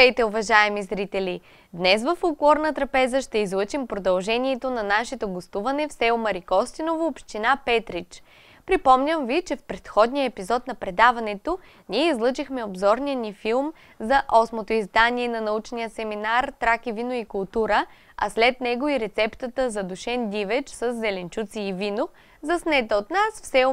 Здравейте, уважаеми зрители! Днес в Фолклорна трапеза ще излучим продължението на нашето гостуване в село Марикостиново, община Петрич. Припомням ви, че в предходния епизод на предаването ние излъчихме обзорния ни филм за осмото издание на научния семинар Траки, вино и култура, а след него и рецептата за душен дивеч с зеленчуци и вино, заснета от нас в село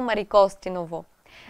Марикостиново.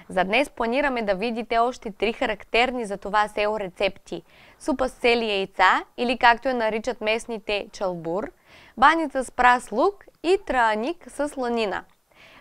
За днес планираме да видите още три характерни за това село рецепти. Супа с цели яйца или както я наричат местните чалбур, баница с прас лук и трааник с ланина.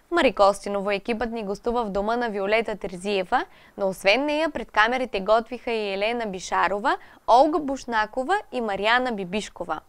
В Марикостиново екипът ни гостува в дома на Виолета Терзиева, но освен нея пред камерите готвиха и Елена Бишарова, Олга Бушнакова и Мариана Бибишкова.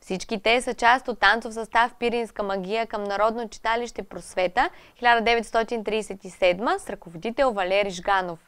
Всички те са част от танцов състав Пиринска магия към Народно читалище Просвета 1937 с ръководител Валери Жганов.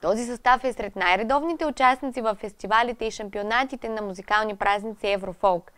Този състав е сред най-редовните участници в фестивалите и шампионатите на музикални празници Еврофолк.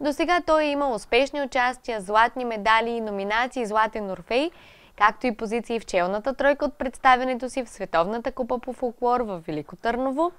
До сега той е имал успешни участия, златни медали и номинации Златен Орфей, както и позиции в челната тройка от представянето си в Световната купа по фолклор в Велико Търново,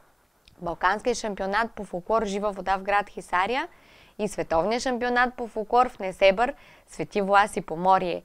Балканския шампионат по фолклор Жива вода в град Хисария – и световния шампионат по фолклор в Несебър Свети Влас и Поморие.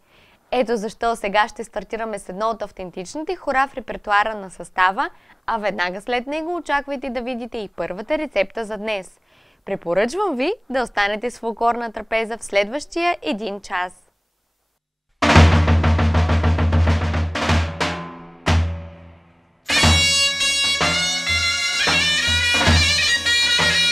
Ето защо сега ще стартираме с едно от автентичните хора в репертуара на състава, а веднага след него очаквайте да видите и първата рецепта за днес. Препоръчвам ви да останете с фолклорна трапеза в следващия един час.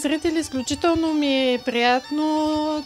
Зрители, изключително ми е приятно.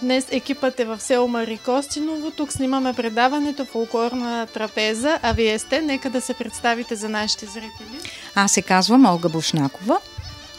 Днес екипът е в село Мари Костиново. Тук снимаме предаването Фолклорна трапеза, а вие сте. Нека да се представите за нашите зрители. Аз се казвам Олга Бушнакова.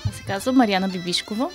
Аз се казвам Мариана Бибишкова.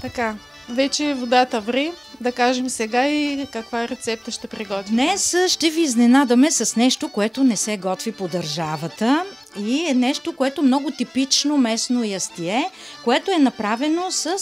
Така, вече водата ври. Да кажем сега и каква рецепта ще приготвим. Днес ще ви изненадаме с нещо, което не се готви по държавата и е нещо, което много типично местно ястие, което е направено с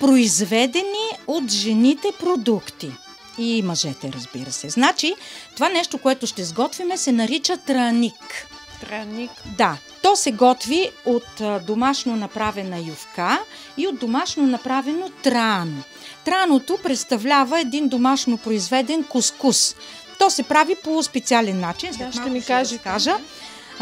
произведени от жените продукти. И мъжете, разбира се. Значи, това нещо, което ще сготвиме, се нарича траник. Траник? Да. То се готви от домашно направена ювка и от домашно направено трано. Траното представлява един домашно произведен кускус. То се прави по специален начин. Да, ще ми кажа. кажа.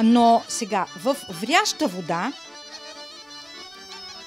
Но сега, в вряща вода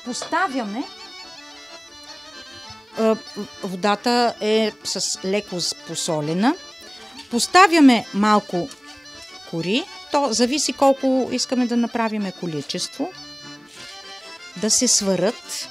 поставяме водата е с леко посолена. Поставяме малко кори. То зависи колко искаме да направиме количество. Да се сварат.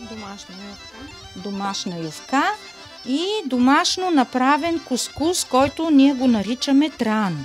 Домашна ювка. Домашна ювка и домашно направен кускус, който ние го наричаме трано.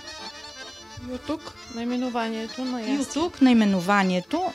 И от тук наименованието на ястие. И от тук наименованието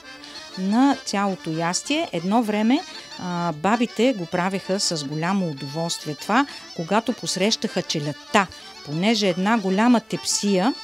на цялото ястие. Едно време а, бабите го правеха с голямо удоволствие това, когато посрещаха челядта, понеже една голяма тепсия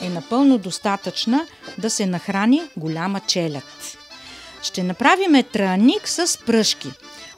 е напълно достатъчна да се нахрани голяма челяд. Ще направим траник с пръшки.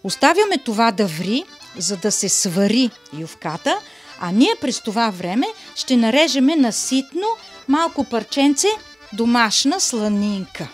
Оставяме това да ври, за да се свари ювката, а ние през това време ще нарежеме на ситно малко парченце домашна сланинка.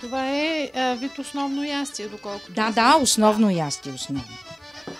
Това е а, вид основно ястие, доколкото. Да, да, основно ястие, основно.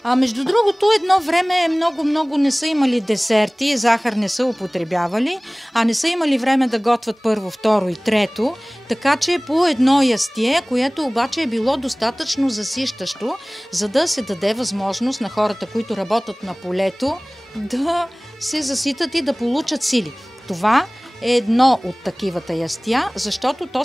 А между другото, едно време много-много не са имали десерти, захар не са употребявали, а не са имали време да готвят първо, второ и трето, така че по едно ястие, което обаче е било достатъчно засищащо, за да се даде възможност на хората, които работят на полето, да се заситат и да получат сили. Това е едно от такивата ястия, защото то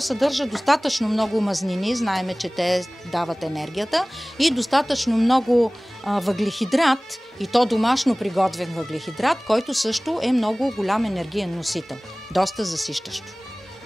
съдържа достатъчно много мазнини, знаеме, че те дават енергията, и достатъчно много а, въглехидрат, и то домашно приготвен въглехидрат, който също е много голям енергиен носител. Доста засищащо.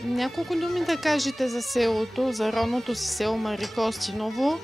Няколко думи да кажете за селото, за родното си село Мари Костиново.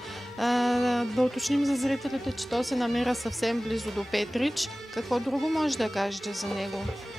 Да уточним за зрителите, че то се намира съвсем близо до Петрич. Какво друго може да кажете за него?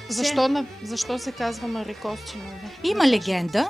Защо, на, защо се казва Мари Костиново? Има легенда,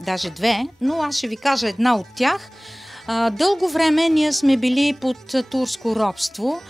даже две, но аз ще ви кажа една от тях. Дълго време ние сме били под турско робство.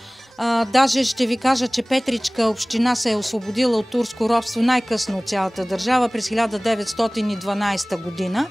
А, даже ще ви кажа, че Петричка община се е освободила от турско робство най-късно от цялата държава през 1912 година.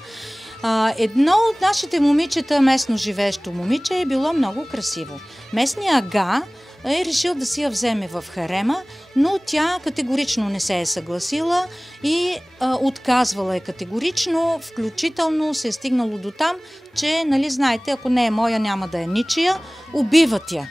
А, едно от нашите момичета, местно живеещо момиче, е било много красиво. Местният ага е решил да си я вземе в харема, но тя категорично не се е съгласила и а, отказвала е категорично, включително се е стигнало до там, че, нали знаете, ако не е моя, няма да е ничия, убиват я.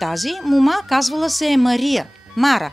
Тази мума казвала се е Мария, Мара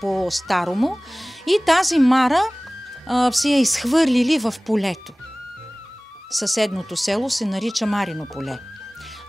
по-старому и тази Мара а, си я изхвърлили в полето. Съседното село се нарича Марино поле.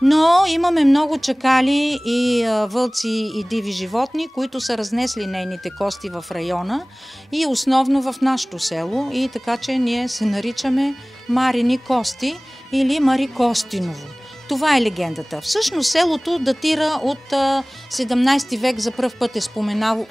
Но имаме много чакали и вълци и диви животни, които са разнесли нейните кости в района и основно в нашото село. И така, че ние се наричаме Марини кости или Мари Костиново. Това е легендата. Всъщност селото датира от а, 17 век за пръв път е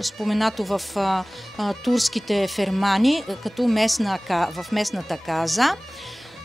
споменато в турските фермани, като местна, в местната каза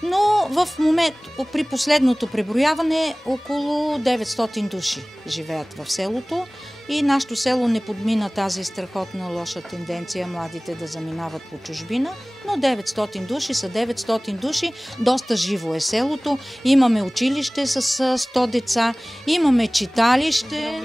но в момент, при последното преброяване, около 900 души живеят в селото и нашето село не подмина тази страхотна лоша тенденция младите да заминават по чужбина, но 900 души са 900 души, доста живо е селото, имаме училище с 100 деца, имаме читалище.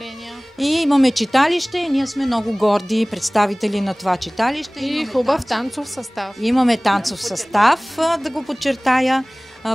И имаме читалище, ние сме много горди представители на това читалище. И хубав танцов състав. Имаме танцов състав, да го подчертая,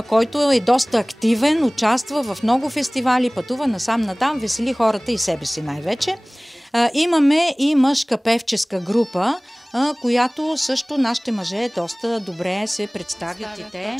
който е доста активен, участва в много фестивали, пътува насам натам, весели хората и себе си най-вече. Имаме и мъжка певческа група, която също нашите мъже доста добре се представят и те.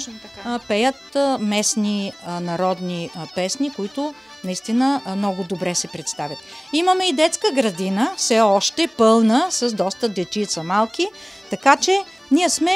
Пеят местни народни песни, които наистина много добре се представят. Имаме и детска градина, все още пълна, с доста дечица малки, така че ние сме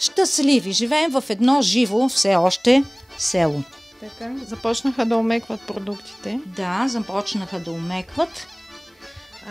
щастливи. Живеем в едно живо, все още село. Така, започнаха да омекват продуктите. Да, започнаха да омекват.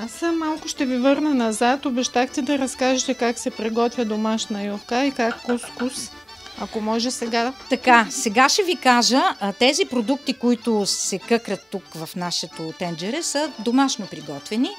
Аз малко ще ви върна назад. Обещахте да разкажете как се приготвя домашна ювка и как кускус. Ако може сега. Така, сега ще ви кажа, тези продукти, които се къкрат тук в нашето тенджере, са домашно приготвени.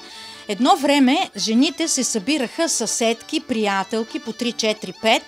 Едно време жените се събираха съседки, приятелки по 3-4-5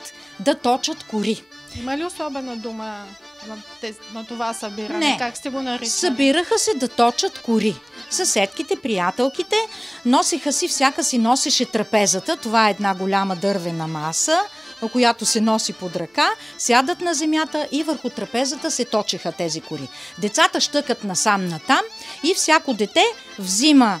да точат кори. Има ли особена дума на, тези, на това събиране? Не. Как сте го наричали? Събираха се да точат кори. Съседките, приятелките, носиха си, всяка си носеше трапезата. Това е една голяма дървена маса която се носи под ръка, сядат на земята и върху трапезата се точеха тези кори. Децата щъкат насам натам и всяко дете взима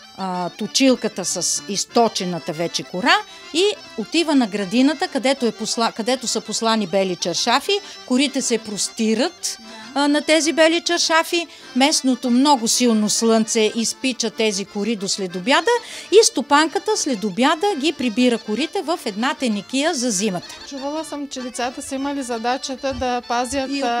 а, точилката с източената вече кора и отива на градината, където, е посла, където са послани бели чершафи, корите се простират на тези бели чаршафи. Местното много силно слънце изпича тези кори до следобяда и стопанката след обяда ги прибира корите в една теникия за зимата. Чувала съм, че децата са имали задачата да пазят И от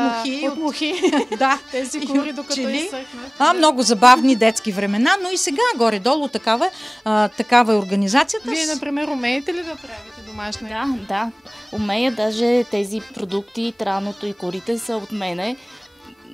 мухи, от мухи Да, тези кори, докато изсъхнат. А, много забавни детски времена, но и сега горе-долу такава, а, такава е организацията. Вие, например, умеете ли да правите домашна? Да, да. Умея даже тези продукти, траното и корите са от мене.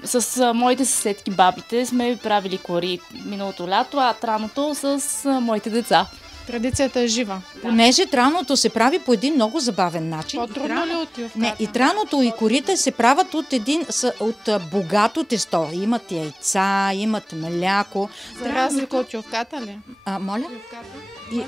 С а, моите съседки бабите сме правили кори миналото лято, а траното с а, моите деца. Традицията е жива. Понеже траното се прави по един много забавен начин. По-трудно ли от ювката? Не, и траното и корите се правят от един, от богато тесто. Имат яйца, имат мляко. За разлика от ювката ли? А, моля? Ювката? И- Има?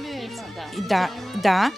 И Да, да.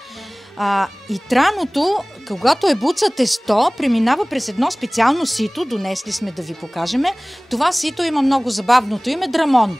А, и траното, когато е буца тесто, преминава през едно специално сито, донесли сме да ви покажем. Това сито има много забавното име драмон.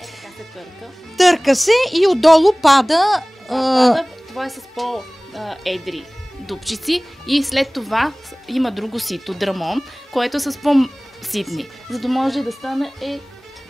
Е, така се търка. Търка се и отдолу пада а, Пада, това е с по-едри дупчици и след това има друго сито, драмон, което е с по-ситни, за да може да стане е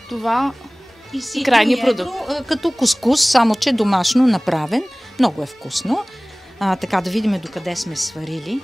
това и крайния едро, продукт. като кускус, само че домашно направен. Много е вкусно. А, така да видим докъде сме сварили.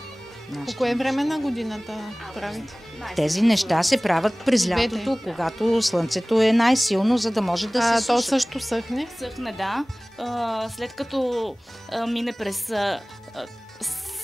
По кое време на годината правите? Тези неща се правят през лятото, когато слънцето е най-силно, за да може да а, се то суши. също съхне. съхне, да. А, след като а, мине през а, а,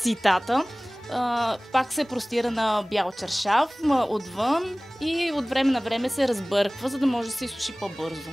ситата, а, пак се простира на бял чаршав ма, отвън и от време на време се разбърква, за да може да се изсуши по-бързо.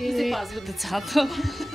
И се И, пази от децата.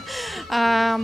а,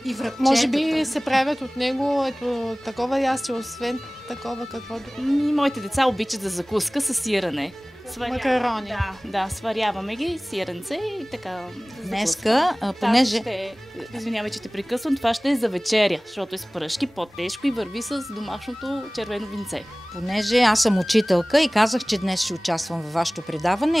И връбчетата. може би се правят от него ето такова ястие, освен такова каквото. И моите деца обичат да закуска с сирене. Сваряваме- Макарони. Да, да, сваряваме ги, сиренце и така. да. Днеска, а, понеже... Ще, извинявай, че те прекъсвам. Това ще е за вечеря, защото е с пръшки, по-тежко и върви с домашното червено винце. Понеже аз съм учителка и казах, че днес ще участвам във вашето предаване,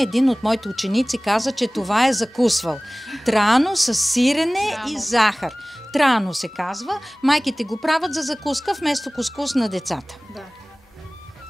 един от моите ученици каза, че това е закусвал. Трано с сирене и захар. Трано се казва. Майките го правят за закуска вместо кускус на децата.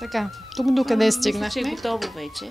Така, тук докъде Мисля, че е стигнахме? готово вече.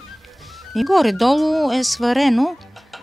И горе-долу е сварено.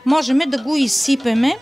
Можем да го изсипеме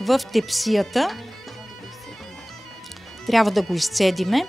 в тепсията. Трябва да го изцедиме.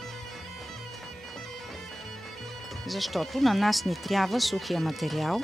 Защото на нас ни трябва сухия материал.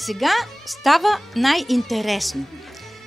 Сега става най-интересно.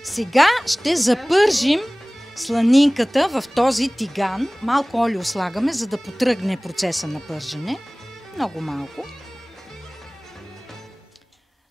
Сега ще запържим сланинката в този тиган. Малко олио слагаме, за да потръгне процеса на пържене. Много малко.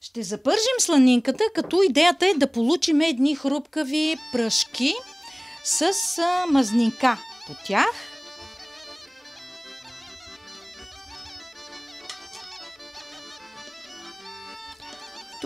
Ще запържим сланинката, като идеята е да получим едни хрупкави пръшки с мазнинка по тях.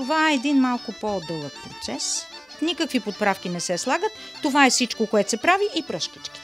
Това е един малко по-дълъг процес. Никакви подправки не се слагат. Това е всичко, което се прави и пръшкичките.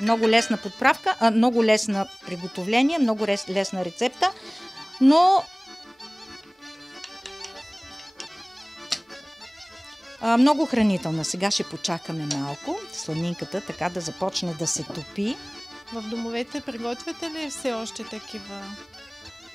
Много лесна подправка, а, много лесна приготовление, много лесна рецепта, но а, много хранителна. Сега ще почакаме малко сланинката така да започне да се топи. В домовете приготвяте ли все още такива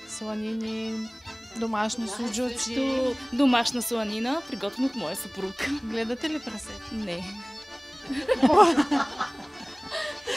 сланини, домашни суджуци? Домашна сланина, приготвена от моя съпруг. Гледате ли прасе? Не.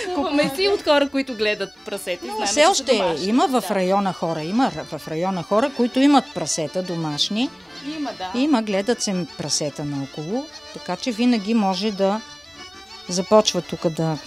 Купуваме си от хора, които гледат прасети. Но все още домашни. има в Да. района хора. Има в района хора, които имат прасета домашни. Има, да. Има, гледат се прасета наоколо, така че винаги може да започва тук да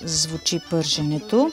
звучи пърженето.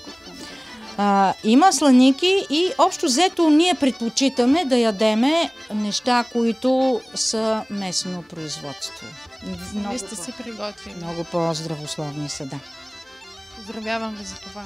А, има сланики и общо взето ние предпочитаме да ядеме неща, които са местно производство. Много, сте си приготвили. много по-здравословни са, да. Поздравявам ви за това.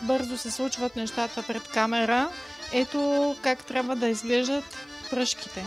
бързо се случват нещата пред камера, ето как трябва да изглеждат пръшките.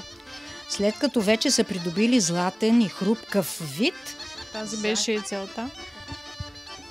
След като вече са придобили златен и хрупкав вид, Тази беше и целта.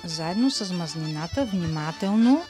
Заедно с мазнината внимателно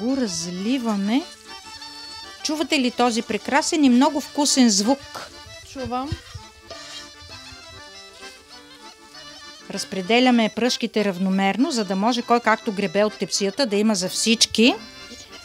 го разливаме. Чувате ли този прекрасен и много вкусен звук? Чувам. Разпределяме пръшките равномерно, за да може кой както гребе от тепсията да има за всички.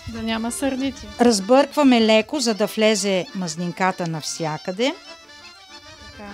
Да няма сърдити. Разбъркваме леко, за да влезе мазнинката навсякъде. Така.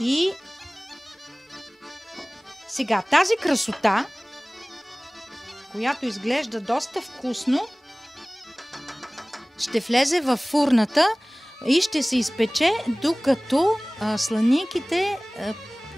И сега тази красота, която изглежда доста вкусно, ще влезе в фурната и ще се изпече, докато а, сланинките а,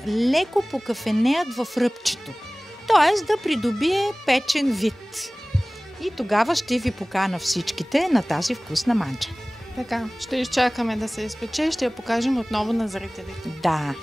леко покафенеят в ръбчето. Тоест да придобие печен вид. И тогава ще ви покана всичките на тази вкусна манча. Така, ще изчакаме да се изпече и ще я покажем отново на зрителите. Да,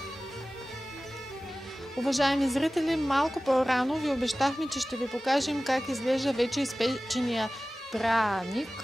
Уважаеми зрители, малко по-рано ви обещахме, че ще ви покажем как изглежда вече изпечения траник.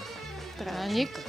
Траник.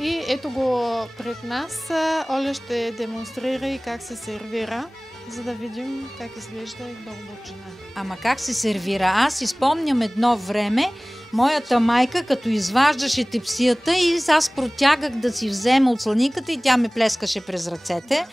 И ето го пред нас. Оля ще демонстрира и как се сервира, за да видим как изглежда и дълбочина. Ама как се сервира? Аз си спомням едно време, моята майка, като изваждаше тепсията и аз протягах да си взема от сланиката и тя ме плескаше през ръцете.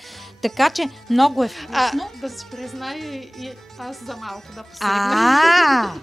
Така че много е А, вкусно. да си призная и, аз за малко да посегна.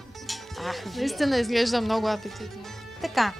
А. Наистина изглежда много апетитно. Така,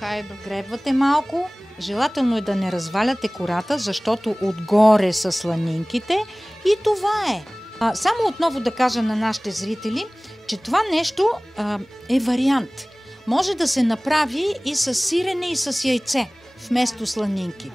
Хайдо. гребвате малко. Желателно е да не разваляте кората, защото отгоре са сланинките. И това е. А, само отново да кажа на нашите зрители, че това нещо а, е вариант. Може да се направи и с сирене и с яйце, вместо сланинки.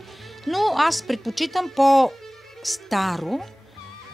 Но аз предпочитам по-старо,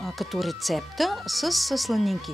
а, като рецепта, с, сланинки.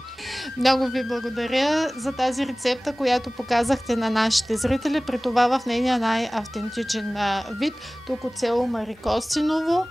Много ви благодаря за тази рецепта, която показахте на нашите зрители, при това в нейния най-автентичен вид, тук от село Марикостиново.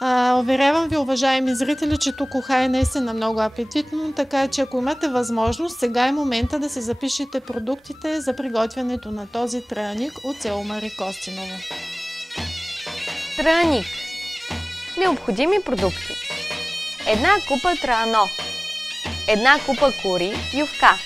А, уверявам ви, уважаеми зрители, че тук уха е наистина много апетитно, така че ако имате възможност, сега е момента да се запишете продуктите за приготвянето на този тръник от село Марикостиново. Тръник. Необходими продукти. Една купа трано. Една купа кури, ювка.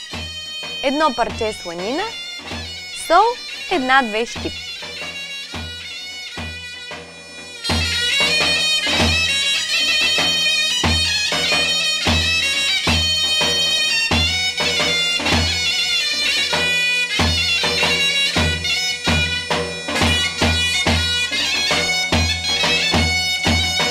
Едно парче сланина. Сол, една-две щипки.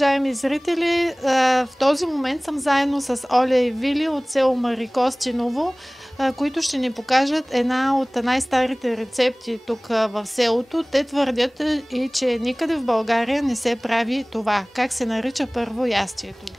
Уважаеми зрители, а, в този момент съм заедно с Оля и Вили от село Марикостиново, а, които ще ни покажат една от най-старите рецепти тук а, в селото. Те твърдят и, че никъде в България не се прави това. Как се нарича първо ястието?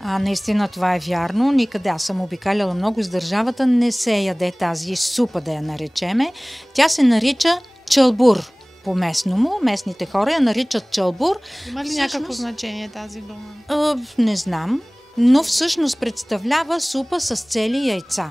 А, наистина това е вярно. Никъде аз съм обикаляла много из държавата, не се яде тази супа да я наречеме. Тя се нарича чалбур по местному. Местните хора я наричат чалбур. Има ли Всъщност- някакво значение тази дума? А, не знам, но всъщност представлява супа с цели яйца.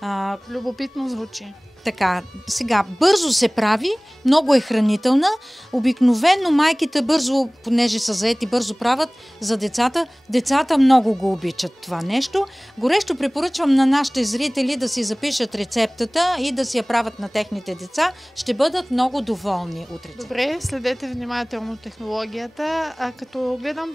А, Любопитно звучи. Така, сега, бързо се прави, много е хранителна. Обикновено майките бързо, понеже са заети, бързо правят за децата. Децата много го обичат това нещо. Горещо препоръчвам на нашите зрители да си запишат рецептата и да си я правят на техните деца. Ще бъдат много доволни от. Добре, следете внимателно технологията. А като гледам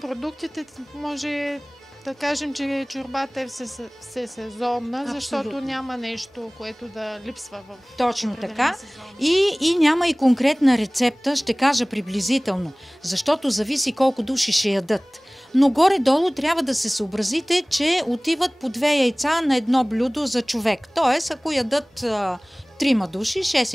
продуктите, може да кажем, че чорбата е все, все сезонна, защото Абсолютно. няма нещо, което да липсва в Точно така. сезон. И, и няма и конкретна рецепта, ще кажа приблизително, защото зависи колко души ще ядат. Но горе-долу трябва да се съобразите, че отиват по две яйца на едно блюдо за човек. Тоест, ако ядат а, трима души, 6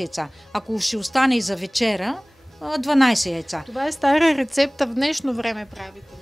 яйца. Ако ще остане и за вечера, а, 12 яйца. Това е стара рецепта в днешно време правите?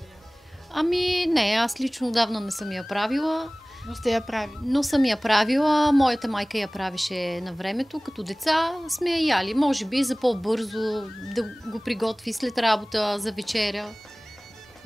Ами не, аз лично отдавна не съм я правила, Но сте я правили. но съм я правила. Моята майка я правише на времето. Като деца сме я яли. Може би за по-бързо да го приготви след работа за вечеря.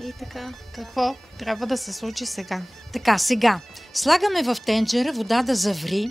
И така. Какво трябва да се случи сега? Така, сега. Слагаме в тенджера вода да заври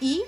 и,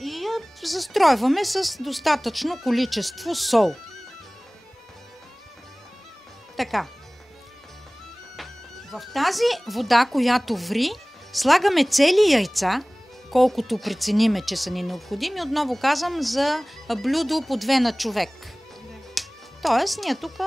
и я застройваме с достатъчно количество сол. Така. В тази вода, която ври, слагаме цели яйца, колкото прецениме, че са ни необходими. Отново казвам за блюдо по две на човек. Тоест, ние тук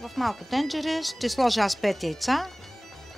в малко тенджере ще сложа аз 5 яйца,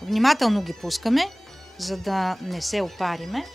Внимателно ги пускаме, за да не се опариме.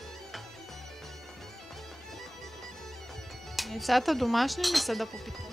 Яйцата домашни ли са да попитам?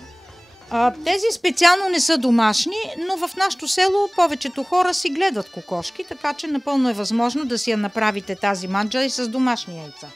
А, тези специално не са домашни, но в нашото село повечето хора си гледат кокошки, така че напълно е възможно да си я направите тази манджа и с домашни яйца.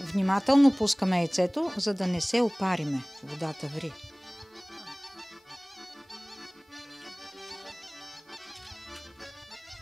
Внимателно пускаме яйцето, за да не се опариме. Водата ври.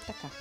Така.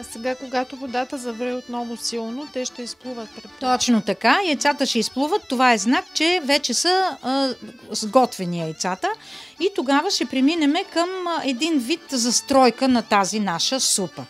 А сега, когато водата завре отново силно, те ще изплуват пред Точно така. Яйцата ще изплуват. Това е знак, че вече са а, сготвени яйцата. И тогава ще преминем към един вид застройка на тази наша супа.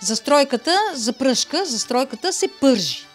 Застройката, запръшка, застройката се пържи.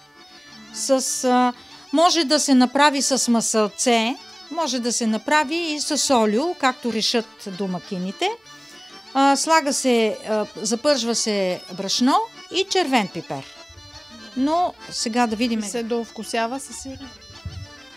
С, а, може да се направи с масълце, може да се направи и с олио, както решат домакините. А, слага се, а, запържва се брашно и червен пипер. Но сега да видим. се довкусява със сирене.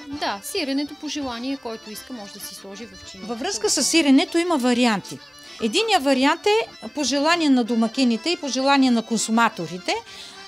Да, сиренето по желание, който иска, може да си сложи в чиния. Във връзка с сиренето има варианти. Единия вариант е по желание на домакините и по желание на консуматорите.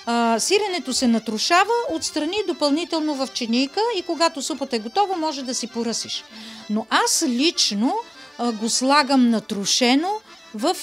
А, сиренето се натрушава, отстрани допълнително в чинийка и когато супата е готова, може да си поръсиш. Но аз лично а, го слагам натрушено в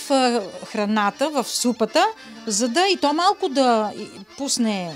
храната, в супата, за да и то малко да пусне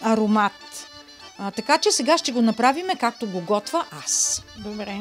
аромат. А, така че сега ще го направиме както го готва аз. Добре.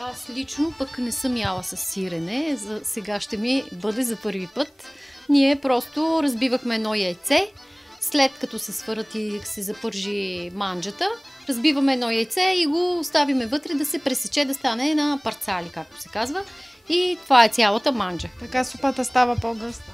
Аз лично пък не съм яла с сирене. За сега ще ми бъде за първи път. Ние просто разбивахме едно яйце. След като се свърят и се запържи манджата, разбиваме едно яйце и го оставиме вътре да се пресече, да стане на парцали, както се казва. И това е цялата манджа. Така супата става по-гъста.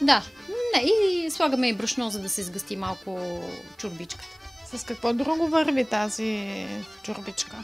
Да, не, и слагаме и брашно, за да се сгъсти малко чурбичката. С какво друго върви тази чурбичка?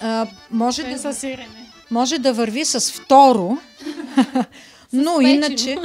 А, може, Не да, с сирене. може да върви с второ, но иначе,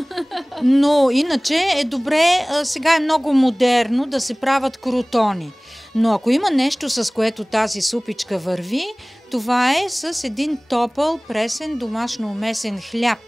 но иначе е добре, а, сега е много модерно да се правят крутони. Но ако има нещо, с което тази супичка върви, това е с един топъл, пресен, домашно умесен хляб.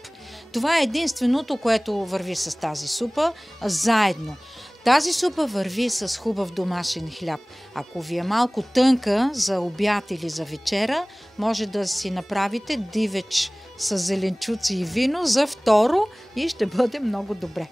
Това е единственото, което върви с тази супа заедно. Тази супа върви с хубав домашен хляб. Ако ви е малко тънка за обяд или за вечера, може да си направите дивеч с зеленчуци и вино за второ и ще бъде много добре.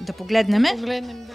Да погледнем. Погледнем, да.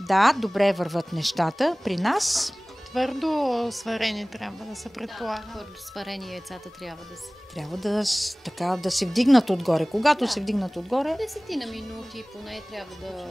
Да, добре върват нещата при нас. Твърдо сварени трябва да се предполага. Твърдо сварени яйцата трябва да се Трябва да, така, да се вдигнат отгоре. Когато Да. се вдигнат отгоре, Десетина минути поне трябва да...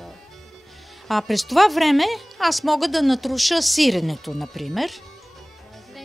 а през това време аз мога да натруша сиренето, например. Да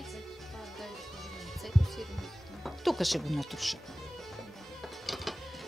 тук ще го натруша.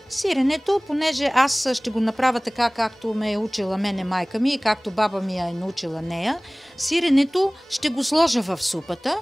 Сиренето, понеже аз ще го направя така, както ме е учила мене майка ми и както баба ми е научила нея, сиренето ще го сложа в супата,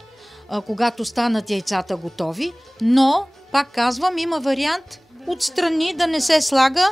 когато станат яйцата готови, но, пак казвам, има вариант отстрани да не се слага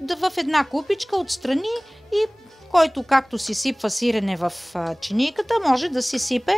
да в една купичка отстрани и който както си сипва сирене в а, чинийката, може да си сипе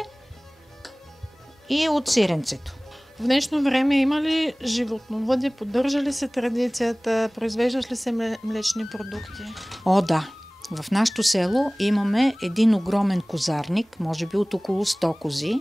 и от сиренцето. В днешно време има ли животновъди? Поддържа ли се традицията? Произвеждаш ли се мле- млечни продукти? О, да. В нашото село имаме един огромен козарник, може би от около 100 кози.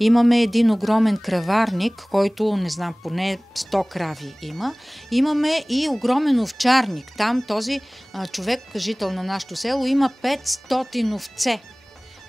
Имаме един огромен краварник, който, не знам, поне 100 крави има. Имаме и огромен овчарник. Там този а, човек, жител на нашето село, има 500 овце.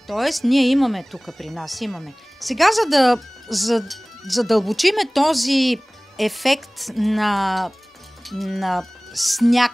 Тоест, ние имаме тук при нас, имаме. Сега, за да за, задълбочиме този ефект на, на сняг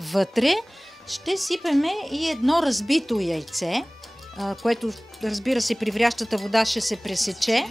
вътре, ще сипеме и едно разбито яйце, което, разбира се, при врящата вода ще се пресече.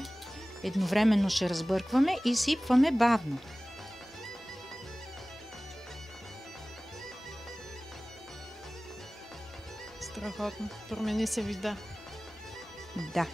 Едновременно ще разбъркваме и сипваме бавно. Страхотно. Промени се вида. Да.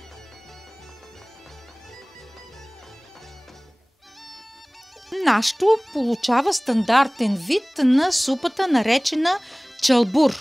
Нашето получава стандартен вид на супата, наречена чалбур.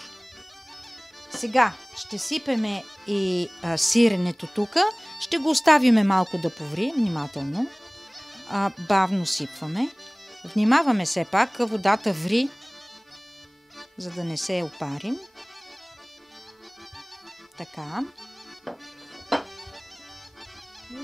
Сега ще сипеме и а, сиренето тук. Ще го оставиме малко да поври, внимателно. А, бавно сипваме. Внимаваме все пак, водата ври, за да не се опарим. Така.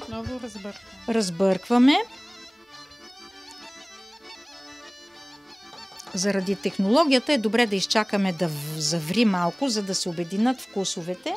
Отново разбърквам. разбъркваме. Заради технологията е добре да изчакаме да заври малко, за да се обединят вкусовете.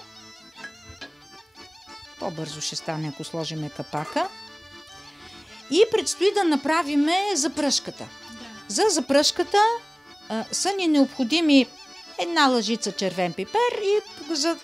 По-бързо ще стане, ако сложиме капака. И предстои да направиме запръшката. За запръшката а, са ни необходими една лъжица червен пипер и за...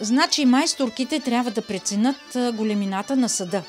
Значи майсторките трябва да преценят големината на съда.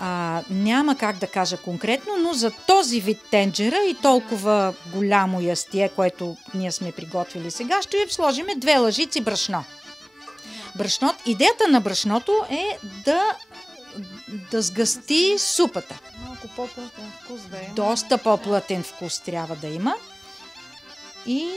А, няма как да кажа конкретно, но за този вид тенджера и толкова голямо ястие, което ние сме приготвили сега, ще сложим две лъжици брашно. Брашно. Идеята на брашното е да, да сгъсти супата. Малко по-плътен вкус да има. Доста по-плътен вкус трябва да има. И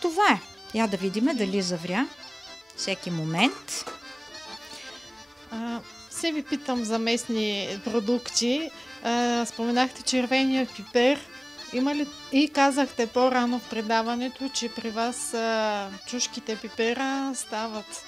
това е. Я да видим дали завря всеки момент. А, все ви питам за местни продукти. А, споменахте червения пипер. Има ли... И казахте по-рано в предаването, че при вас а, чушките пипера стават.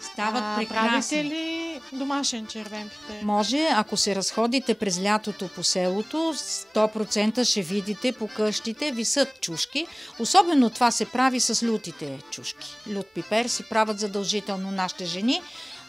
Стават а, прекрасни. Правите ли домашен червен пипер? Може, ако се разходите през лятото по селото, 100% ще видите по къщите висат чушки. Особено това се прави с лютите чушки. Лют пипер си правят задължително нашите жени.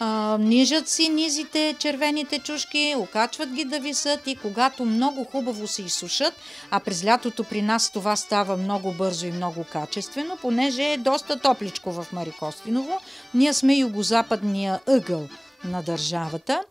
А, нижат си низите червените чушки, окачват ги да висат и когато много хубаво се изсушат, а през лятото при нас това става много бързо и много качествено, понеже е доста топличко в Марикостиново. Ние сме югозападния ъгъл на държавата.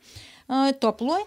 А, е, топло е.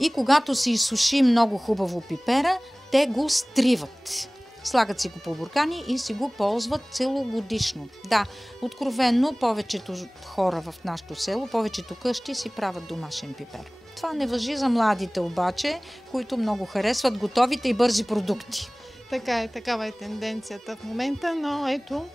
И когато се изсуши много хубаво пипера, те го стриват. Слагат си го по буркани и си го ползват целогодишно. Да, откровенно повечето хора в нашото село, повечето къщи си правят домашен пипер. Това не въжи за младите обаче, които много харесват готовите и бързи продукти. Така е, такава е тенденцията в момента, но ето,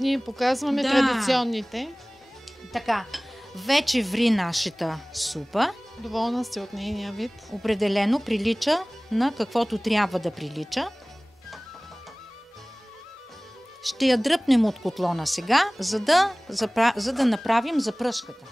ние показваме Да. традиционните. Така, вече ври нашата супа. Доволна сте от нейния вид. Определено прилича на каквото трябва да прилича. Ще я дръпнем от котлона сега, за да, запра... за да направим запръшката.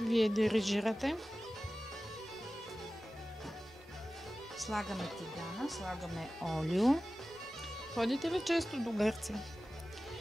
Вие дирижирате. Слагаме тигана, слагаме олио. Ходите ли често до Гърция?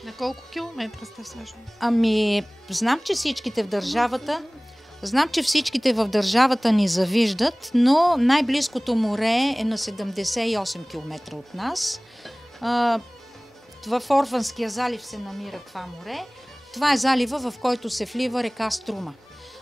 На колко километра сте всъщност? Ами, знам, че всичките в държавата, знам, че всичките в държавата ни завиждат, но най-близкото море е на 78 км от нас. В Орфанския залив се намира това море. Това е залива, в който се влива река Струма.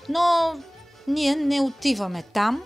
Но ние не отиваме там,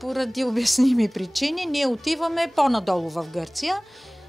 поради обясними причини, ние отиваме по-надолу в Гърция.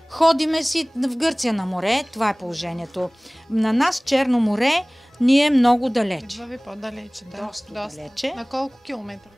Ходиме си в Гърция на море, това е положението. На нас Черно море ни е много далече. Идва ви по-далече, да. Доста далече. На колко километра?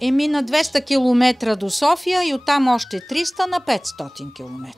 Еми на 200 км до София и оттам още 300 на 500 км.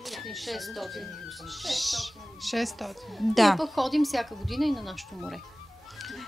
600. Ние Да, пък ходим всяка година и на нашото море.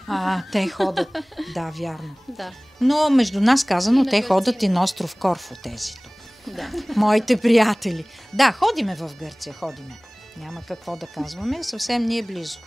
а, те ходят. Да, вярно. Да, Но между нас казано, те ходят и на остров Корфу тези тук. да. Моите приятели. Да, ходиме в Гърция, ходиме. Няма какво да казваме, съвсем ни е близо.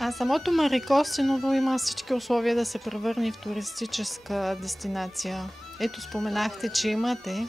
А самото Марикостиново има всички условия да се превърне в туристическа дестинация. Ето споменахте, че имате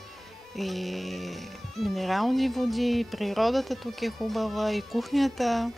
и минерални води, и природата тук е хубава, и кухнята.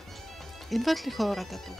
Идват ли хората тук?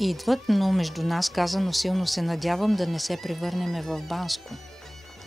Идват, но между нас казано силно се надявам да не се превърнеме в Банско.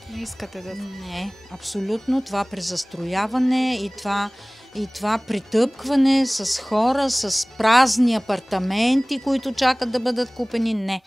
Не искате да... Не, абсолютно това презастрояване и това, и това притъпкване с хора, с празни апартаменти, които чакат да бъдат купени. Не.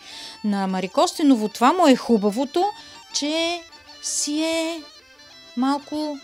На Марикостиново това му е хубавото, че си е малко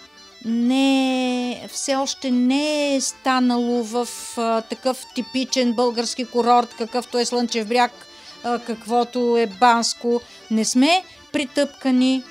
не, все още не е станало в а, такъв типичен български курорт, какъвто е Слънчев бряг, а, каквото е Банско. Не сме притъпкани,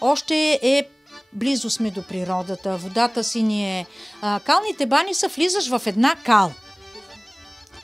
още е близо сме до природата, водата си ни е... А, калните бани са влизаш в една кал.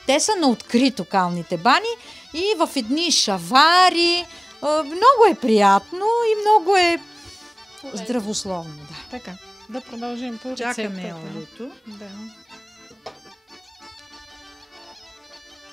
Те са на открито калните бани и в едни шавари. А, много е приятно и много е здравословно. Да. Така, да продължим по Чакаме олиото. Да.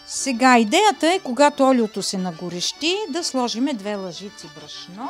Сега идеята е, когато олиото се нагорещи, да сложиме две лъжици брашно.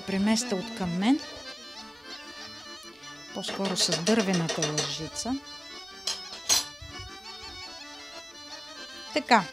Да преместа от към мен. По-скоро с дървената лъжица. Така.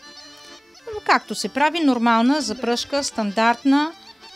Както се прави нормална запръшка, стандартна,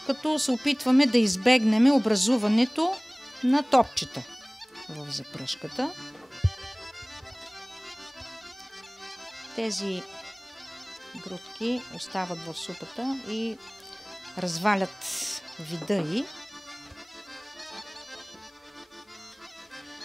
като се опитваме да избегнем образуването на топчета в запръшката. Тези грудки остават в супата и развалят вида й.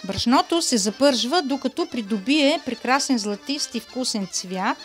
Брашното се запържва, докато придобие прекрасен златист и вкусен цвят.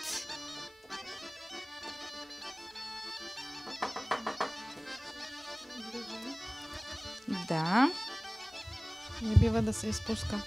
Да, Не бива да се изпуска.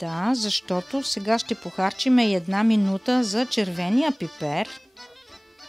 Да, защото сега ще похарчиме и една минута за червения пипер,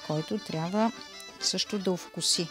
който трябва също да овкуси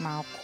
малко.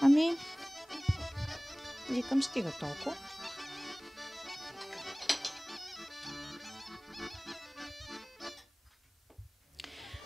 Ами, викам стига толкова.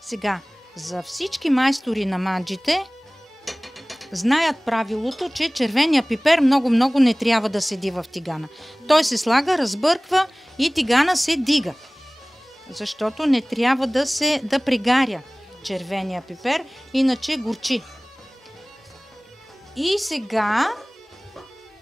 Сега, за всички майстори на манджите знаят правилото, че червения пипер много-много не трябва да седи в тигана. Той се слага, разбърква и тигана се дига. Защото не трябва да се да пригаря червения пипер, иначе горчи. И сега,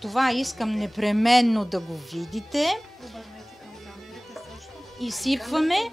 това искам непременно да го видите. Изсипваме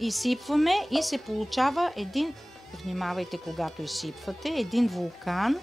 изсипваме и се получава един, внимавайте когато изсипвате, един вулкан.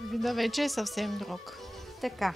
Вида вече е съвсем друг. Така.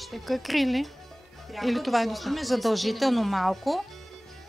Ще къкри ли? Трябва Или да това е достатъчно? задължително малко,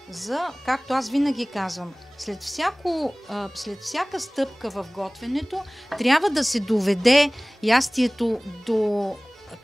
за, както аз винаги казвам, след, всяко, след всяка стъпка в готвенето трябва да се доведе ястието до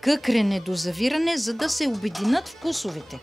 къкрене, до завиране, за да се обединят вкусовете.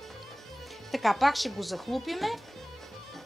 Така, пак ще го захлупиме.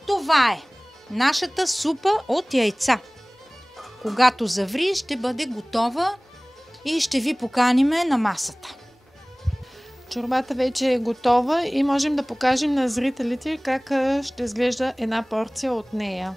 Това е нашата супа от яйца. Когато заври, ще бъде готова и ще ви поканиме на масата. Чорбата вече е готова и можем да покажем на зрителите как ще изглежда една порция от нея.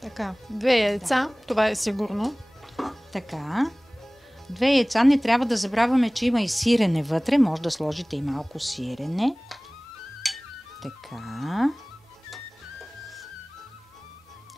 Така, две яйца, това е сигурно. Така. Две яйца. Не трябва да забравяме, че има и сирене вътре. Може да сложите и малко сирене. Така.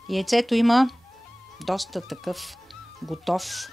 Яйцето има доста такъв готов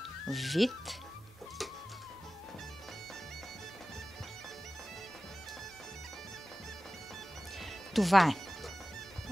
вид. Това е.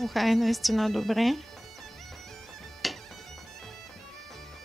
Уха е наистина добре.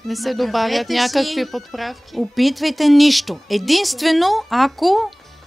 Не се Направете добавят си- някакви подправки. Опитвайте нищо. Единствено, ако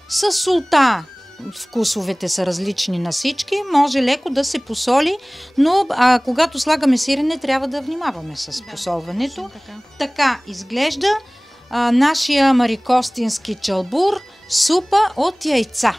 с солта вкусовете са различни на всички, може леко да се посоли, но а, когато слагаме сирене, трябва да внимаваме с посолването. Така. Така изглежда а, нашия марикостински чалбур супа от яйца.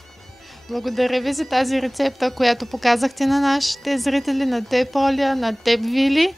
Благодаря ви за тази рецепта, която показахте на нашите зрители, на теб, Оля, на теб, Вили.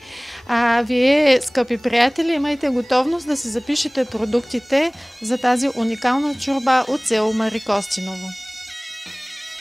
А вие, скъпи приятели, имайте готовност да си запишете продуктите за тази уникална чорба от село Марикостиново.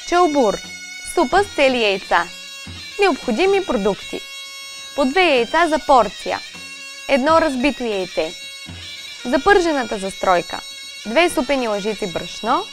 Чалбур. Супа с цели яйца. Необходими продукти. По две яйца за порция. Едно разбито яйце. За пържената застройка. Две супени лъжици брашно.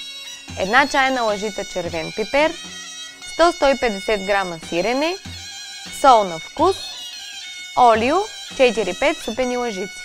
Една чайна лъжица червен пипер. 100-150 грама сирене. Сол на вкус. Олио 4-5 супени лъжици.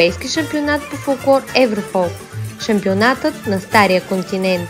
Европейски шампионат по фолклор Еврофолк. Шампионатът на Стария континент.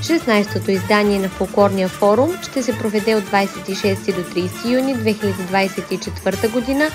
16-то издание на фолклорния форум ще се проведе от 26 до 30 юни 2024 година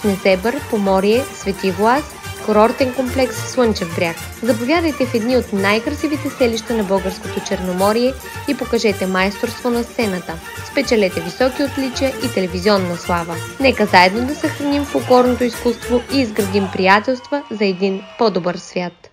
в Незебър, Поморие, Свети Влас, курортен комплекс Слънчев бряг. Заповядайте в едни от най-красивите селища на българското Черноморие и покажете майсторство на сцената. Спечелете високи отличия и телевизионна слава. Нека заедно да съхраним фолклорното изкуство и изградим приятелства за един по-добър свят.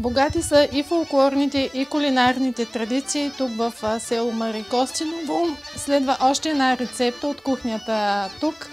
Богати са и фолклорните, и кулинарните традиции тук в село Марикостиново. Следва още една рецепта от кухнята тук.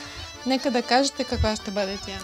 Нека да кажете каква ще бъде тя.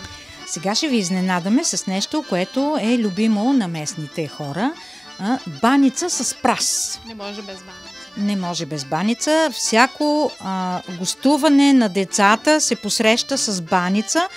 Сега ще ви изненадаме с нещо, което е любимо на местните хора. Баница с прас. Не може без баница. Не може без баница. Всяко а, гостуване на децата се посреща с баница.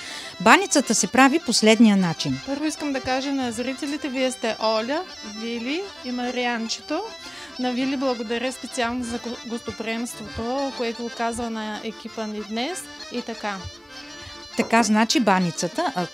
Баницата се прави последния начин. Първо искам да кажа на зрителите, вие сте Оля, Вили и Марианчето. На Вили благодаря специално за го- гостоприемството, което оказва на екипа ни днес. И така. Така значи баницата, а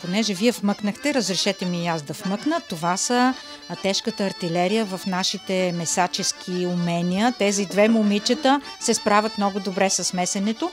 понеже вие вмъкнахте, разрешете ми и аз да вмъкна. Това са тежката артилерия в нашите месачески умения. Тези две момичета се справят много добре с месенето.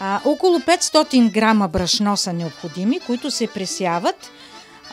А, около 500 грама брашно са необходими, които се пресяват.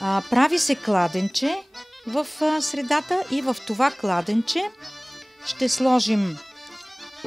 А, прави се кладенче в а, средата и в това кладенче ще сложим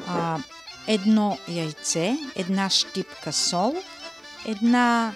а, едно яйце, една щипка сол, една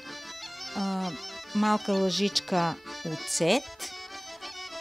а, малка лъжичка оцет,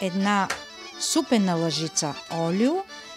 една супена лъжица олио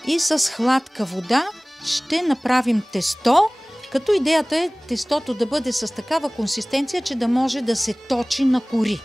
и с хладка вода ще направим тесто, като идеята е тестото да бъде с такава консистенция, че да може да се точи на кори.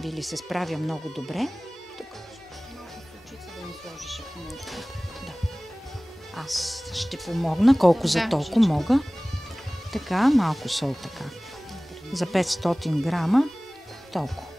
Вили се справя много добре. Аз ще помогна колко за Да, толкова мога. Така, малко сол така. За 500 грама толкова.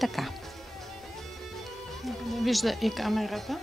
Така. Не вижда и камерата.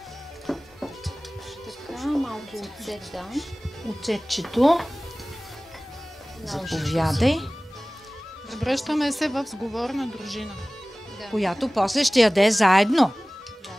Така, малко оцет, да. Оцетчето. Заповядай. Връщаме се в сговорна дружина. Която после ще яде заедно. Да.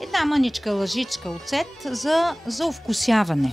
Една мъничка лъжичка оцет за, за овкусяване.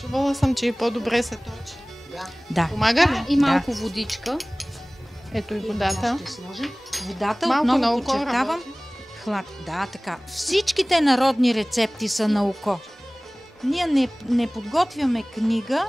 Чувала съм, че и по-добре се точи. Да. Помага ли? И малко водичка. Ето и водата. Ще сложим. Водата Малко отново подчертавам. Хлад. Да, така. Всичките народни рецепти са на око. Ние не, не подготвяме книга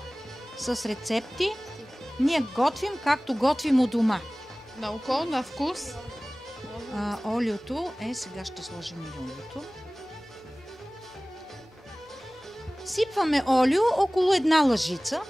с рецепти. Ние готвим както готвим у дома. На око, на вкус. А, олиото е, сега ще сложим и олиото. Сипваме олио около една лъжица.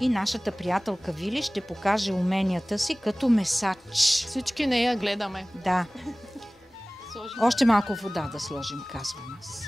И нашата приятелка Вили ще покаже уменията си като месач. Всички не я гледаме. Да. Още малко вода да сложим, казвам аз.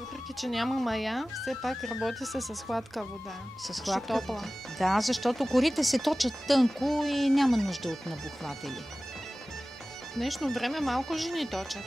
Въпреки, че няма мая, все пак работи се с хладка вода. С хладка топла. Да, защото корите се точат тънко и няма нужда от набухватели. В днешно време малко жени точат.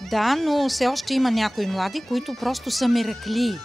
Да, но все още има някои млади, които просто са мераклии.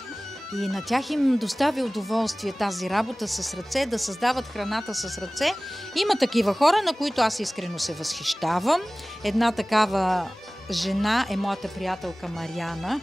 И на тях им доставя удоволствие тази работа с ръце, да създават храната с ръце. Има такива хора, на които аз искрено се възхищавам. Една такава жена е моята приятелка Мариана,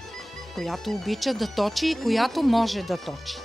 която обича да точи и която може да точи.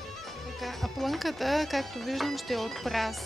Така, а плънката, както виждам, ще е от прас.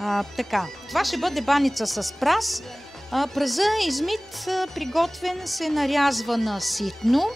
А, така, това ще бъде баница с прас. Праза измит, а, приготвен, се нарязва на ситно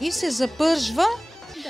и се запържва.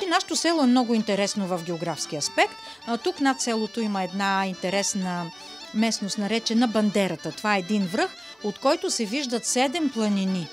И нашето село е много интересно в географски аспект. Тук над селото има една интересна местност, наречена Бандерата. Това е един връх, от който се виждат седем планини.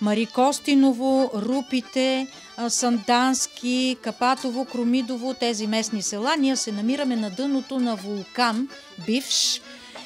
Мари Костиново, Рупите, Сандански, Капатово, Кромидово, тези местни села. Ние се намираме на дъното на вулкан, бивш.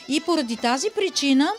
И поради тази причина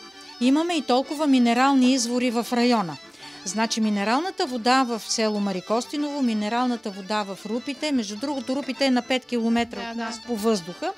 имаме и толкова минерални извори в района. Значи минералната вода в село Марикостиново, минералната вода в Рупите, между другото Рупите е на 5 км Да, от да. нас по въздуха,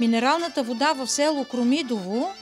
минералната вода в село Кромидово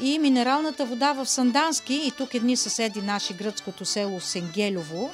и минералната вода в Сандански, и тук едни съседи наши, гръцкото село Сенгелево,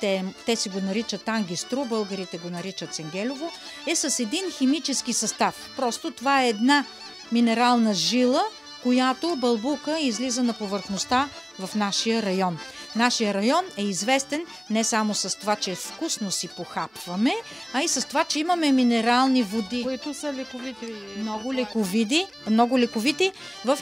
те, те си го наричат Ангистру, българите го наричат Сенгелево, е с един химически състав. Просто това е една минерална жила, която бълбука излиза на повърхността в нашия район. Нашия район е известен не само с това, че вкусно си похапваме, а и с това, че имаме минерални води. Които са лековити. Много лековиди, много лековити. В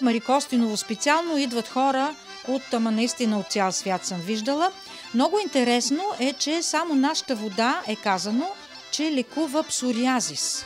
Марикостиново специално идват хора от, ама наистина от цял свят съм виждала. Много интересно е, че само нашата вода е казано, че лекува псориазис.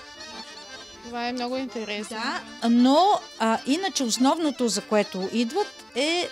Това е много интересно. Да, но а, иначе основното, за което идват, е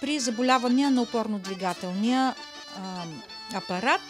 при заболявания на опорно-двигателния а, апарат.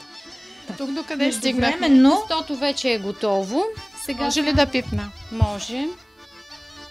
Тук докъде стигнахме? Тестото вече е готово. Сега Може ли да пипна? може.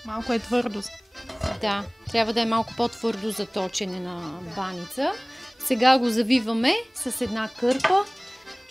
Малко е твърдо. Да, трябва да е малко по-твърдо за точене на баница. Сега го завиваме с една кърпа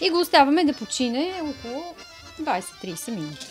и го оставяме да почине около 20-30 минути.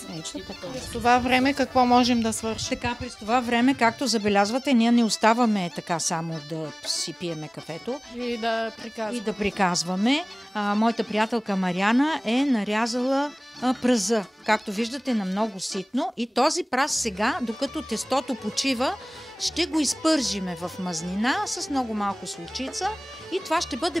Ето така. В това време какво можем да свършим? Така, през това време, както забелязвате, ние не оставаме така само да си пиеме кафето И да приказвам. и да приказваме. А, моята приятелка Мариана е нарязала а, праза, както виждате, на много ситно. И този праз сега, докато тестото почива, ще го изпържиме в мазнина с много малко случица и това ще бъде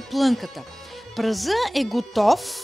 плънката. Праза е готов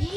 и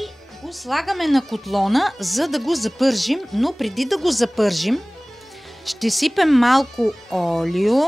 го слагаме на котлона, за да го запържим, но преди да го запържим, ще сипем малко олио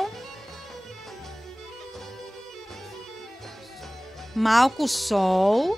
малко сол.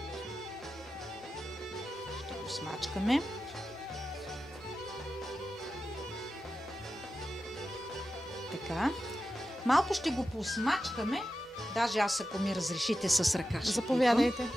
Ще го смачкаме. Така. Малко ще го посмачкаме. Даже аз, ако ми разрешите с ръка. Заповядайте.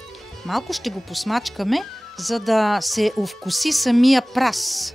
Малко ще го посмачкаме, за да се овкуси самия прас.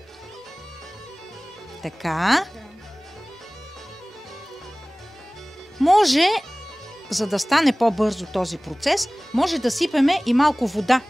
Така. Може, за да стане по-бързо този процес, може да сипеме и малко вода.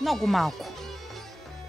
Много малко.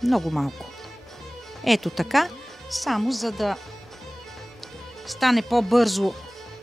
Много малко. Ето така, само за да стане по-бързо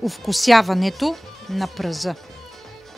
овкусяването на пръза.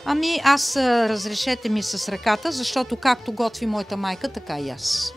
Ами аз разрешете ми с ръката, защото както готви моята майка, така и аз.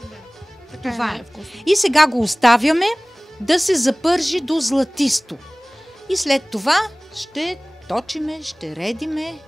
Така Това е. най-вкусно. И сега го оставяме да се запържи до златисто. И след това ще точиме, ще редиме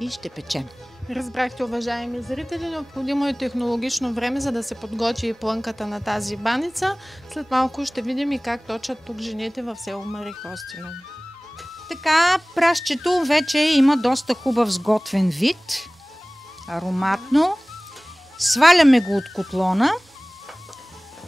и ще печем. Разбрахте, уважаеми зрители, необходимо е технологично време, за да се подготви и плънката на тази баница. След малко ще видим и как точат тук жените в село Мари Костино. Така, пращето вече има доста хубав сготвен вид. Ароматно. Сваляме го от котлона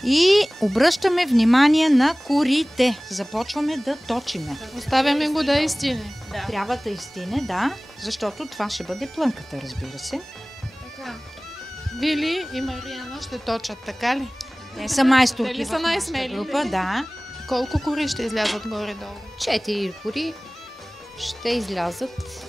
и обръщаме внимание на корите. Започваме да точиме. Оставяме го да изтине. Трябва да изтине, да, защото това ще бъде плънката, разбира се. Така. Вили и Мариана ще точат, така ли? Те са майсторки Дали в са най-смели? група, да. Колко кори ще излязат горе-долу? Четири кори ще излязат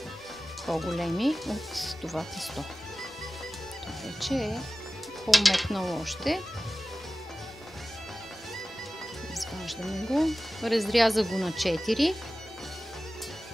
по-големи от това тесто. Това вече е по-мекнало още. Изваждаме го. Разряза го на 4.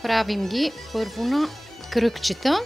Правим ги първо на кръгчета.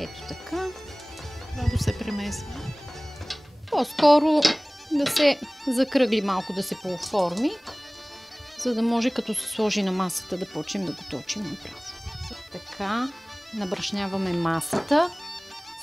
Ето така. Много се премесва. По-скоро да се закръгли малко, да се пооформи, за да може като се сложи на масата да почнем да го точим направо. Така, набрашняваме масата,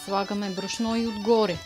слагаме брашно и отгоре.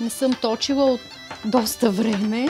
Не съм точила от доста време,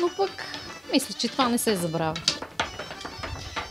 но пък мисля, че това не се забравя.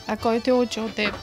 А кой те учи от теб?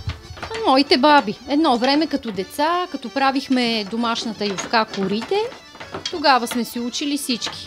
А моите баби. Едно време като деца, като правихме домашната ювка корите, тогава сме си учили всички.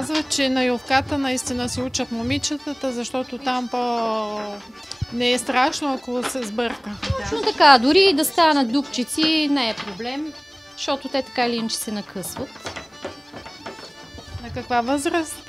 Казват, че на ювката наистина се учат момичетата, защото там по... Не е страшно, ако се сбърка. Точно така, дори и да станат дупчици, не е проблем, защото те така или иначе се накъсват. На каква възраст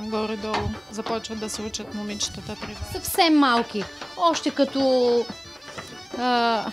горе-долу започват да се учат момичетата при вас? Съвсем малки, още като а,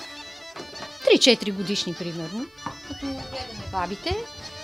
3-4 годишни примерно, като гледаме бабите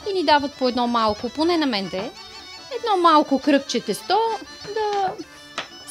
и ни дават по едно малко, поне на мен де, едно малко кръгче тесто да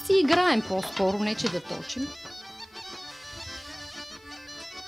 си играем по-скоро, не че да точим.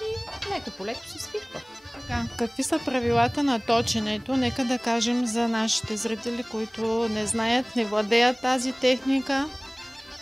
И леко по леко се свиква. Така, какви са правилата на точенето? Нека да кажем за нашите зрители, които не знаят, не владеят тази техника,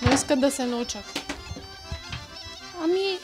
но искат да се научат. Ами,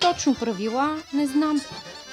точно правила, не знам.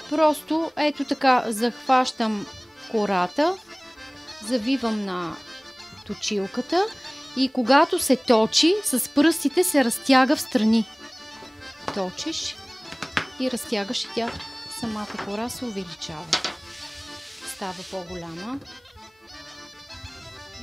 Просто ето така захващам кората, завивам на точилката и когато се точи, с пръстите се разтяга в страни. Точиш и разтягаш и тя самата кора се увеличава. Става по-голяма.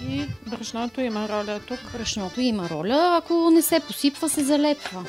И брашното има роля тук. Брашното има роля, ако не се посипва, се залепва.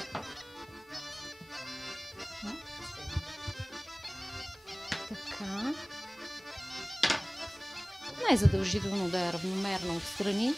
Не е задължително да е равномерно отстрани.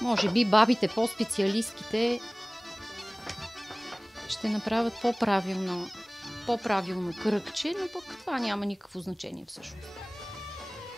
Може би бабите, по-специалистките, ще направят по-правилно, по-правилно кръгче, но пък това няма никакво значение всъщност.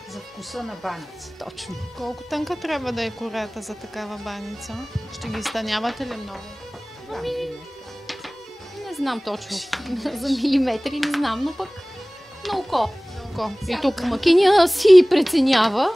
За вкуса на баница. Точно. Колко тънка трябва да е кората за такава баница? Ще ги станявате ли много? Не знам точно за милиметри, не знам, но пък на око. Много. И тук Макиня си преценява.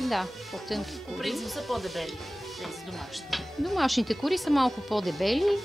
Да, по-тънки По кори. принцип са по-дебели, тези домашни. Домашните кори са малко по-дебели.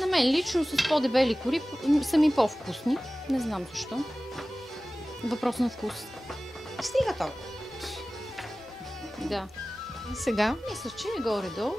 На мен лично с по-дебели кори са ми по-вкусни. Не знам защо. Въпрос на вкус. Стига толкова. Да. сега Мисля, че е горе-долу.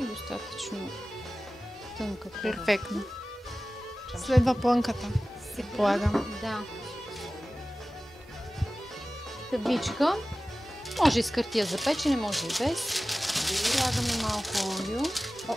И достатъчно тънка кора. Перфектно. Следва плънката. Предполагам. Да. Табличка. Може и с хартия за печене, може и без. Слагаме малко олио. О.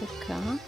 Така.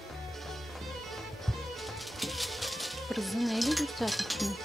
Пръза не е ли достатъчно?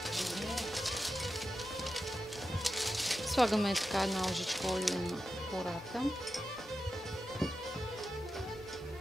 Слагаме така една лъжичка олио на кората.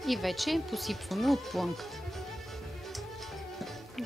И вече посипваме от плънката.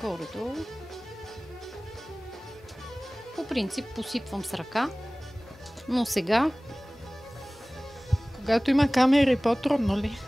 Горе-долу. По принцип посипвам с ръка, но сега Когато има камери, по-трудно ли?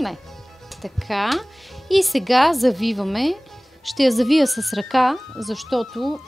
не. Така. И сега завиваме. Ще я завия с ръка, защото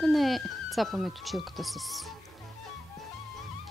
да не цапаме точилката с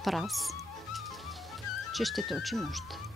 прас, че ще точим още.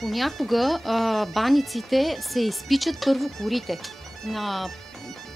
Понякога а, баниците се изпичат първо корите. На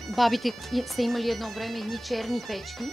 бабите и- са имали едно време едни черни печки.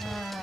А,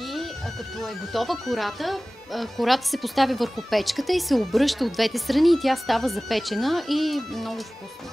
и а, като е готова кората, а, кората се поставя върху печката и се обръща от двете страни и тя става запечена и много вкусна.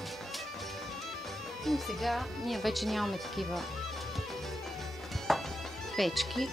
Но сега ние вече нямаме такива печки.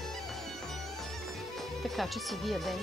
Така че си ги ядем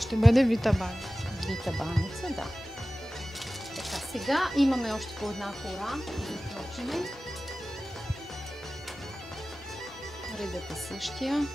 Ще бъде вита бани. Вита баница, да. Така, сега имаме още по една кора. Да точиме. Редът е същия.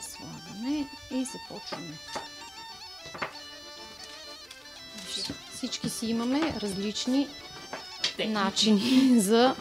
Слагаме и започваме. Всички си имаме различни начини за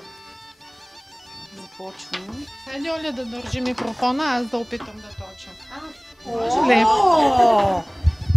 започване. Хайде, Оля, да държи микрофона, аз да опитам да точа. А, ли?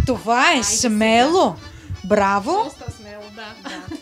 Това е смело! Браво! Доста смело, да. да.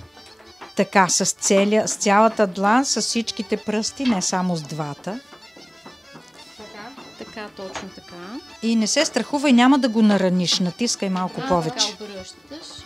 Така, с, целия, с цялата длан, с всичките пръсти, не само с двата. Така. Така, точно така. И не се страхувай, няма да го нараниш. Натискай малко а, повече. Така обръщаш.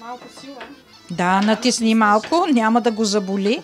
Малко сила. Да, натисни малко, няма да го заболи.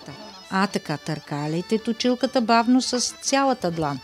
А, така, търкаляйте точилката бавно с цялата длан.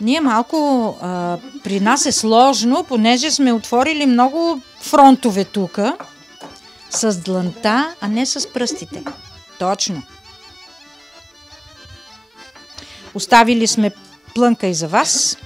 Ние малко, а, при нас е сложно, понеже сме отворили много фронтове тук с дланта, а не с пръстите. Точно. Оставили сме плънка и за вас.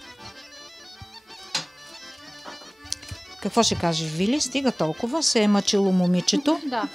Какво ще кажеш, Вили? Стига толкова, се е мъчило момичето. Да,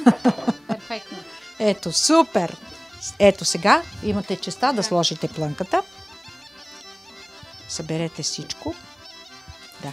перфектно. Ето, супер! Ето сега имате честа да сложите плънката. Съберете всичко. Да.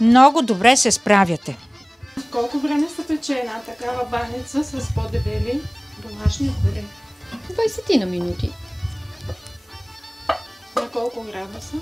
Много добре се справяте. Колко време се пече една такава баница с по-дебели домашни кори? 20 на минути. На колко градуса?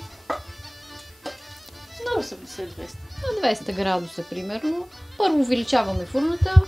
На 80-200. На 200 градуса, примерно. Първо увеличаваме фурната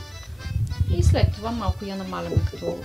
и след това малко я намаляме, като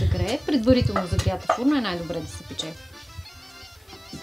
загрее. Предварително загрята фурна е най-добре да се пече.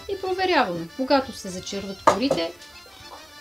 И проверяваме. Когато се зачерват корите,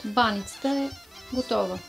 баницата е готова.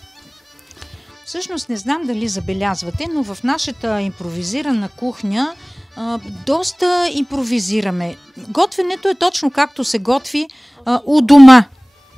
Всъщност не знам дали забелязвате, но в нашата импровизирана кухня а, доста импровизираме. Готвенето е точно както се готви а, у дома.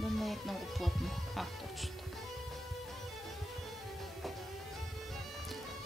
Да не е много плътно. А, точно така.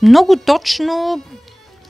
Много точно,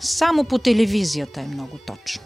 само по телевизията е много точно.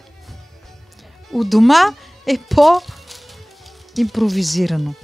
У дома е по-импровизирано.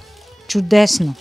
Чудесно.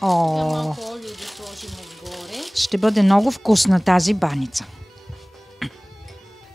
О, малко олио да сложим отгоре. ще бъде много вкусна тази баница.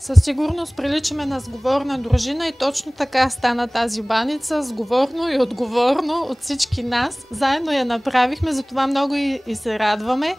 Със сигурност приличаме на сговорна дружина и точно така стана тази баница, сговорно и отговорно от всички нас. Заедно я направихме, затова много и, и се радваме.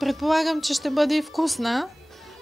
Предполагам, че ще бъде и вкусна.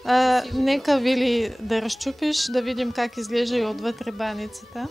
А, нека, Вили, да разчупиш, да видим как изглежда и отвътре баницата.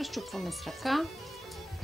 Разчупваме с ръка.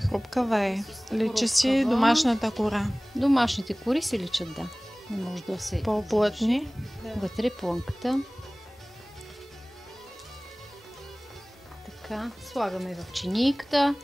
Хрупкава е. Личи си домашната кора. Домашните кори се личат, да. Не може да се... По-плътни. Вътре плънката. Така, слагаме в чиниката.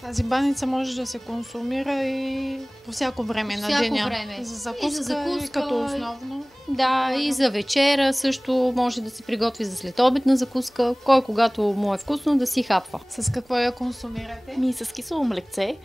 Тази баница може да се консумира и по всяко време на Всяко деня. време. За И закуска, за и закуска, като основно. Да, и за вечера също може да се приготви за следобедна закуска. Кой когато му е вкусно да си хапва. С какво я консумирате? Ми с кисело млекце.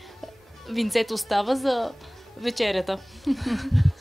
Винцето остава за вечерята.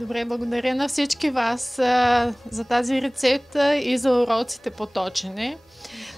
Добре, благодаря на всички вас а, за тази рецепта и за уроците по точене.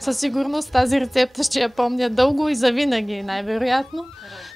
Със сигурност тази рецепта ще я помня дълго и завинаги, най-вероятно.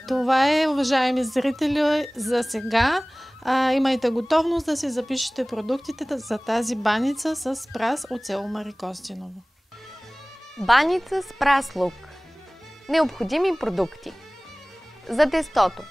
Това е, уважаеми зрители, за сега. А, имайте готовност да си запишете продуктите за тази баница с прас от село Мари Костиново. Баница с прас лук. Необходими продукти. За тестото.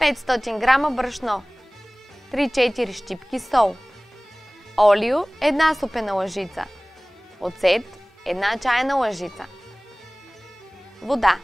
500 грама брашно. 3-4 щипки сол. Олио – една супена лъжица. Оцет – една чайна лъжица. Вода.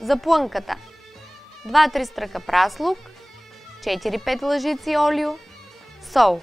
За плънката. 2-3 стръка прас лук. 4-5 лъжици олио. Сол.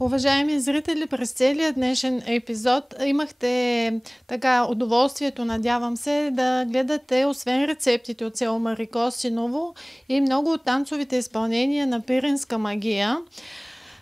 Уважаеми зрители, през целият днешен епизод имахте така удоволствието, надявам се, да гледате освен рецептите от село Мари Костиново и много от танцовите изпълнения на пиринска магия.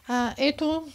А, ето,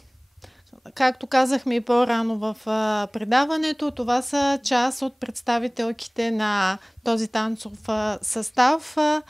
както казахме и по-рано в а, предаването, това са част от представителките на този танцов а, състав. А,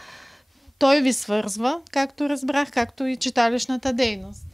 той ви свързва, както разбрах, както и читалищната дейност.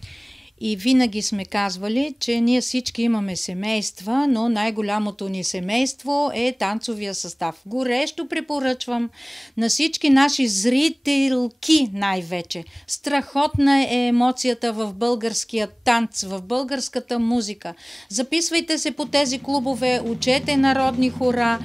И винаги сме казвали, че ние всички имаме семейства, но най-голямото ни семейство е танцовия състав. Горещо препоръчвам на всички наши зрителки най-вече. Страхотна е емоцията в българския танц, в българската музика. Записвайте се по тези клубове, учете народни хора.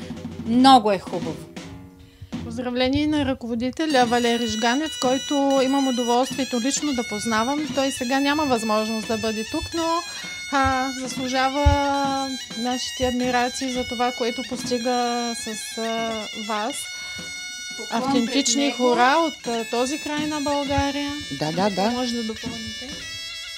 Много е хубаво. Поздравление на ръководителя Валери Жганев, който имам удоволствието лично да познавам. Той сега няма възможност да бъде тук, но а, заслужава нашите адмирации за това, което постига с а, вас. Автентични хора от а, този край на България. Да, да, да. Може да допълните.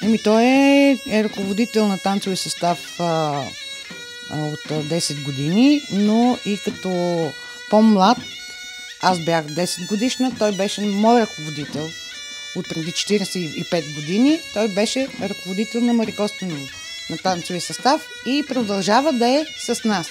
Еми, той е, е ръководител на танцови състав а, а, от а, 10 години, но и като по-млад, аз бях 10 годишна, той беше мой ръководител от преди 45 години. Той беше ръководител на Марикостиново на танцови състав и продължава да е с нас.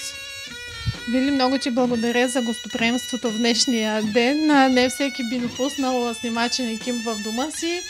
Вили, много ти благодаря за гостоприемството в днешния ден. Не всеки би допуснал снимачен екип в дома си,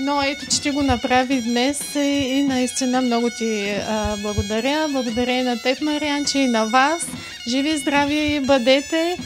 но ето, че ти го направи днес и, наистина много ти а, благодаря. Благодаря и на теб, Марианче, и на вас. Живи здрави бъдете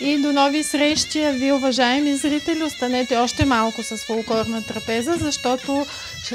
и до нови срещи. А ви, уважаеми зрители, останете още малко с фолклорна трапеза, защото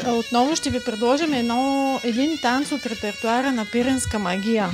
отново ще ви предложим едно, един танц от репертуара на пиренска магия.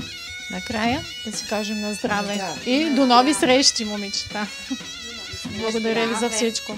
Накрая да си кажем на здраве. Да. И до нови срещи, момичета. Благодаря ви за всичко.